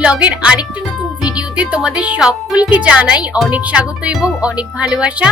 ব্লগের আরেকটি নতুন ভিডিওতে তোমাদের সকলকে জানাই অনেক স্বাগত এবং অনেক ভালোবাসা।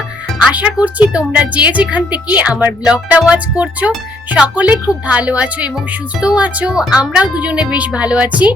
আশা করছি তোমরা যে যেখান থেকে আমার ব্লগটা ওয়াচ করছ, সকলে খুব ভালো আছো এবং সুস্থও আছো, আমরাও দুজনে বেশ ভালো আছি।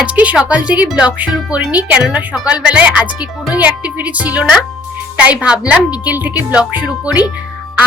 আজকে সকাল থেকে ব্লগ শুরু করিনি, কেননা সকালবেলায় আজকে কোনোই অ্যাক্টিভিটি ছিল না, তাই ভাবলাম বিকেল থেকে ব্লগ শুরু করি।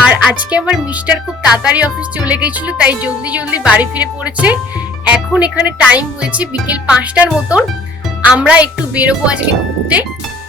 আর আজকে আমার মিস্টার খুব তাড়াতাড়ি অফিস চলে গেছিল, তাই জলদি জলদি বাড়ি ফিরে পড়েছে। এখন এখানে টাইম হয়েছে বিকেল পাঁচটার মতন। আমরা একটু বেরোবো আজকে ঘুরতে।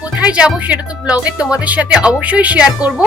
কোথায় যাব সেটা তো ব্লগে তোমাদের সাথে অবশ্যই শেয়ার করব।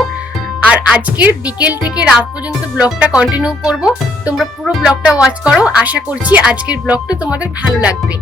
আর আজকের বিকেল থেকে রাত পর্যন্ত ব্লগটা কন্টিনিউ করব। তোমরা পুরো ব্লগটা ওয়াচ করো। আশা করছি আজকের ব্লগটা তোমাদের ভালো লাগবে।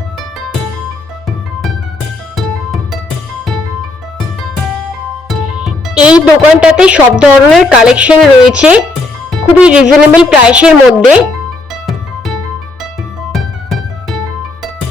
এই দোকানটাতে সব ধরনের কালেকশন রয়েছে। খুবই রিজনেবল প্রাইসের মধ্যে।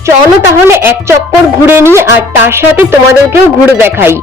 চলো তাহলে এক চক্কর ঘুরে নিই আর তার সাথে তোমাদেরকেও ঘুরে দেখাই।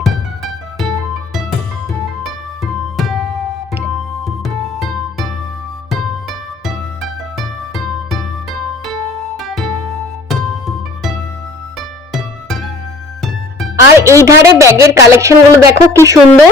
আর এই ধারে ব্যাগের কালেকশনগুলো দেখো কি সুন্দর।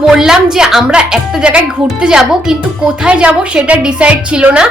বললাম যে আমরা একটা জায়গায় ঘুরতে যাব, কিন্তু কোথায় যাব সেটা ডিসাইড ছিল না।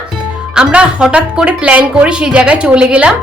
আমরা হঠাৎ করে প্ল্যান করে সেই জায়গায় চলে গেলাম।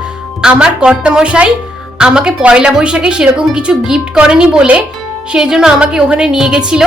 আমার কর্তামশাই আমাকে পয়লা বৈশাখে সেরকম কিছু গিফট করেনি বলে সেই জন্য আমাকে ওখানে নিয়ে গেছিল।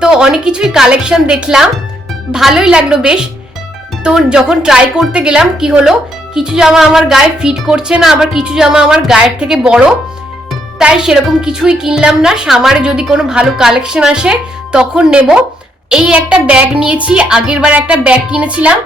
তো অনেক কিছুই কালেকশন দেখলাম। ভালোই লাগল বেশ। তো যখন ট্রাই করতে গেলাম, কি হলো? কিছু জামা আমার গায়ে ফিট করছে না, আবার কিছু জামা আমার গায়ের থেকে বড়। তাই সেরকম কিছুই কিনলাম না। সামারে যদি কোনো ভালো কালেকশন আসে, তখন নেব। এই একটা ব্যাগ নিয়েছি, আগের বার একটা ব্যাগ কিনেছিলাম।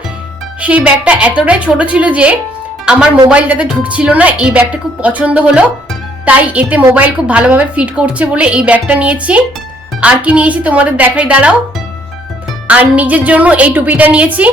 সেই ব্যাগটা এতটাই ছোট ছিল যে, আমার মোবাইল মোবাইলটাতে ঢুকছিল না। এই ব্যাগটা খুব পছন্দ হলো। তাই এতে মোবাইল খুব ভালোভাবে ফিট করছে বলে এই ব্যাগটা নিয়েছি। আর কি নিয়েছি তোমাদের দেখাই, দাঁড়াও। আর নিজের জন্য এই টুপিটা নিয়েছি।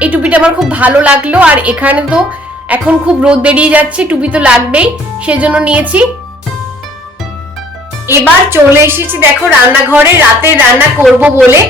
এই টুপিটা আমার খুব ভালো লাগল। আর এখানে তো এখন খুব রোদ বেরিয়ে যাচ্ছে, টুপি তো লাগবেই, সেজন্য নিয়েছি। এবার চলে এসেছি, দেখো রান্নাঘরে রাতে রান্না করব বলে।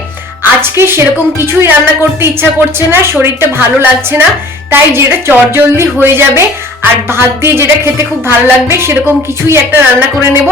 আজকে সেরকম কিছুই রান্না করতে ইচ্ছা করছে না, শরীরটা ভালো লাগছে না, তাই যেটা চটজলদি হয়ে যাবে আর ভাত দিয়ে যেটা খেতে খুব ভালো লাগবে, সেরকম কিছুই একটা রান্না করে নেব।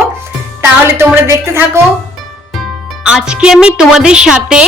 তাহলে তোমরা দেখতে থাকো। আজকে আমি তোমাদের সাথে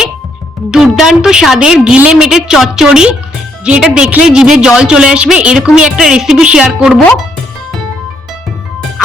দুর্দান্ত স্বাদের গিলে মেটের চচ্চড়ি যেটা দেখলে জিভে জল চলে আসবে, এরকমই একটা রেসিপি শেয়ার করব।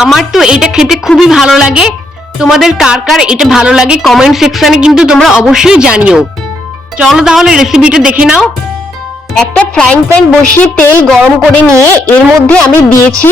আমার তো এটা খেতে খুবই ভালো লাগে। তোমাদের কার কার এটা ভালো লাগে কমেন্ট সেকশনে কিন্তু তোমরা অবশ্যই জানিও। চলো তাহলে রেসিপিটা দেখে নাও। একটা ফ্রাইং প্যান বসিয়ে তেল গরম করে নিয়ে এর মধ্যে আমি দিয়েছি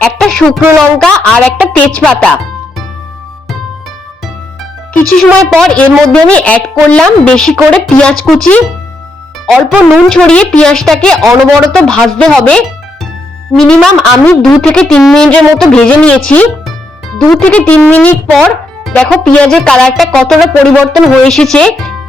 একটা শুকনো লঙ্কা আর একটা তেজপাতা। কিছু সময় পর এর মধ্যে আমি অ্যাড করলাম বেশি করে পেঁয়াজ কুচি অল্প নুন ছড়িয়ে পেঁয়াজটাকে অনবরত ভাজতে হবে। মিনিমাম আমি দু থেকে তিন মিনিটের মতো ভেজে নিয়েছি। দু থেকে তিন মিনিট পর দেখো পেঁয়াজের কালারটা কতটা পরিবর্তন হয়ে এসেছে।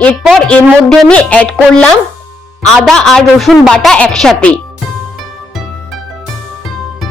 এরপর এর মধ্যে আমি অ্যাড করলাম আদা আর রসুন বাটা একসাথে।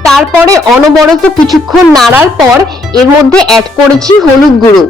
তারপরে অনবরত কিছুক্ষণ নাড়ার পর এর মধ্যে অ্যাড করেছি হলুদ গুঁড়ো।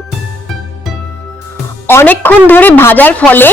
অনেকক্ষণ ধরে ভাজার ফলে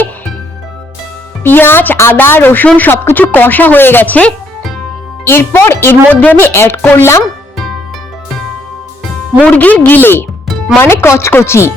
পেঁয়াজ, আদা, রসুন সবকিছু কষা হয়ে গেছে। এরপর এর মধ্যে আমি অ্যাড করলাম মুরগির গিলে মানে কচকচি।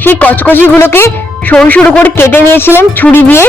সেই কচকচি গুলোকে সরু সরু করে কেটে নিয়েছিলাম ছুরি দিয়ে।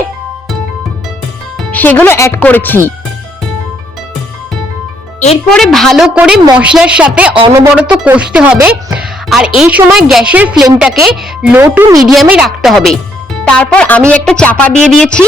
সেগুলো অ্যাড করেছি। এরপরে ভালো করে মশলার সাথে অনবরত কষতে হবে। আর এই সময় গ্যাসের ফ্লেমটাকে লো টু মিডিয়ামে রাখতে হবে। তারপর আমি একটা চাপা দিয়ে দিয়েছি।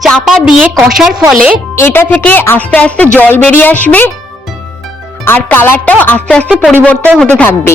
চাপা দিয়ে কষার ফলে এটা থেকে আস্তে আস্তে জল বেরিয়ে আসবে আর কালারটাও আস্তে আস্তে পরিবর্তন হতে থাকবে।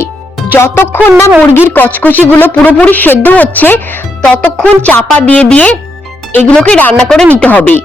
যতক্ষণ না মুরগির কচকচিগুলো পুরোপুরি সেদ্ধ হচ্ছে, ততক্ষণ চাপা দিয়ে দিয়ে এগুলোকে রান্না করে নিতে হবে।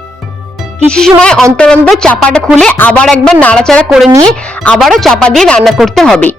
কিছু সময় অন্তর অন্তর চাপাটা খুলে আবার একবার নাড়াচাড়া করে নিয়ে আবারও চাপা দিয়ে রান্না করতে হবে।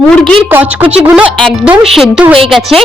মুরগির কচকচিগুলো একদম সেদ্ধ হয়ে গেছে।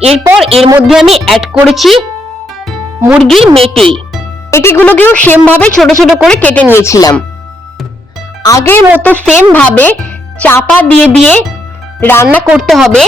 এরপর এর মধ্যে আমি অ্যাড করেছি মুরগির মেটে। এটিগুলোকেও সেম ভাবে ছোট ছোট করে কেটে নিয়েছিলাম। আগের মতো সেম ভাবে চাপা দিয়ে দিয়ে রান্না করতে হবে।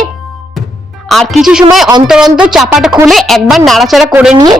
আর কিছু সময় অন্তর অন্তর চাপাটা খুলে একবার নাড়াচাড়া করে নিয়ে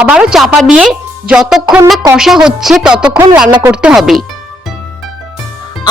আবারও চাপা দিয়ে যতক্ষণ না কষা হচ্ছে ততক্ষণ রান্না করতে হবে।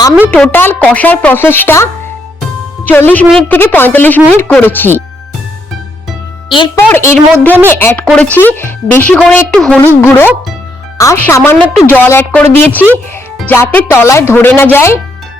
আমি টোটাল কষার প্রসেসটা চল্লিশ মিনিট থেকে পঁয়তাল্লিশ মিনিট করেছি। এরপর এর মধ্যে আমি অ্যাড করেছি বেশি করে একটু হলুদ গুঁড়ো আর সামান্য একটু জল অ্যাড করে দিয়েছি যাতে তলায় ধরে না যায়।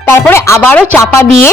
তারপরে আবারও চাপা দিয়ে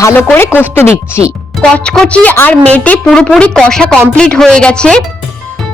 ভালো করে কষতে দিচ্ছি। কচকচি আর মেটে পুরোপুরি কষা কমপ্লিট হয়ে গেছে।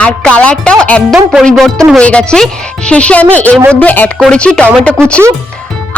আর কালারটাও একদম পরিবর্তন হয়ে গেছে। শেষে আমি এর মধ্যে অ্যাড করেছি টমেটো কুচি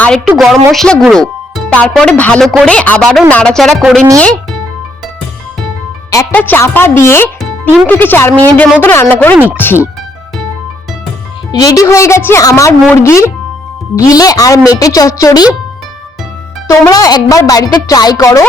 আর একটু গরম মশলা গুঁড়ো। তারপরে ভালো করে আবারও নাড়াচাড়া করে নিয়ে একটা চাপা দিয়ে তিন থেকে চার মিনিটের মতো রান্না করে নিচ্ছি। রেডি হয়ে গেছে আমার মুরগির গিলে আর মেটে চচ্চড়ি। তোমরা একবার বাড়িতে ট্রাই করো।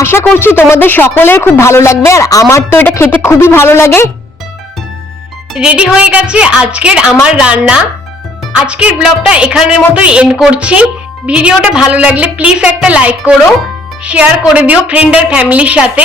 আশা করছি তোমাদের সকলের খুব ভালো লাগবে আর আমার তো এটা খেতে খুবই ভালো লাগে। রেডি হয়ে গেছে আজকের আমার রান্না। আজকের ব্লগটা এখানের মতোই এন্ড করছি। ভিডিওটা ভালো লাগলে প্লিজ একটা লাইক করো। শেয়ার করে দিও ফ্রেন্ড আর ফ্যামিলির সাথে।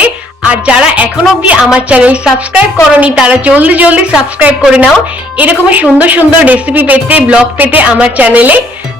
আর যারা এখন অব্দি আমার চ্যানেল সাবস্ক্রাইব করনি, তারা জলদি জলদি সাবস্ক্রাইব করে নাও। এরকম সুন্দর সুন্দর রেসিপি পেতে ব্লগ পেতে আমার চ্যানেলে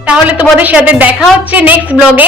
তাহলে তোমাদের সাথে দেখা হচ্ছে নেক্সট ব্লগে